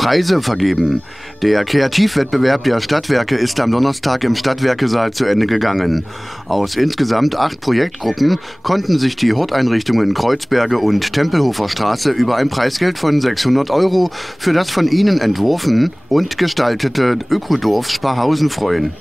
Preise vergeben. Der Kreativwettbewerb der Stadtwerke ist am Donnerstag im Stadtwerkesaal zu Ende gegangen. Aus insgesamt acht Projektgruppen konnten sich die Horteinrichtungen Kreuzberge und Tempelhofer Straße über ein Preisgeld von 600 Euro für das von ihnen entworfen und gestaltete Ökodorf Sparhausen freuen.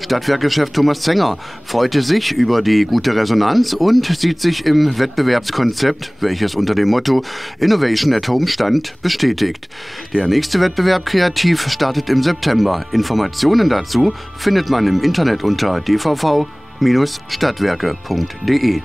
Stadtwerkechef Thomas Zenger freute sich über die gute Resonanz und sieht sich im Wettbewerbskonzept, welches unter dem Motto Innovation at Home stand, bestätigt. Der nächste Wettbewerb Kreativ startet im September. Informationen dazu findet man im Internet unter dvv-stadtwerke.de.